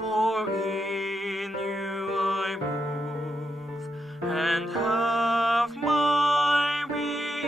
For in you I move and have my being.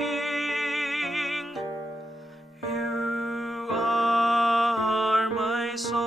You are my song.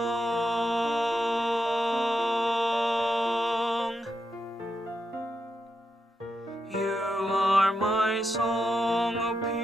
You are my song of peace,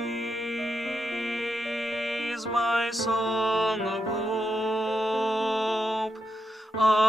my song of hope,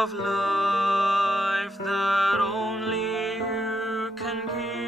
of life that only you can give.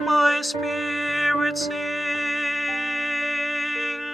My spirit sings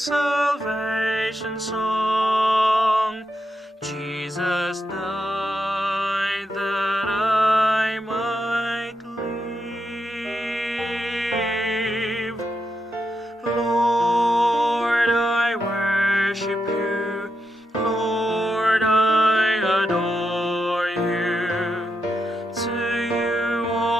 salvation song. Jesus died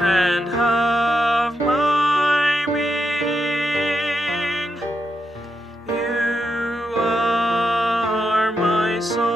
and have my being. You are my song.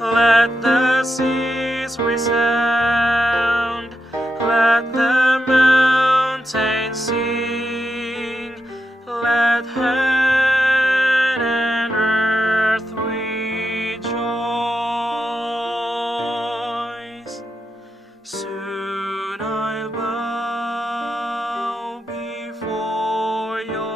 Let the seas resound.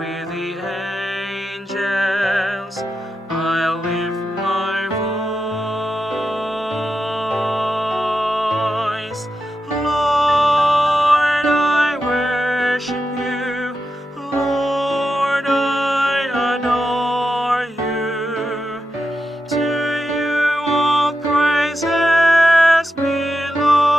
With the angels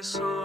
So.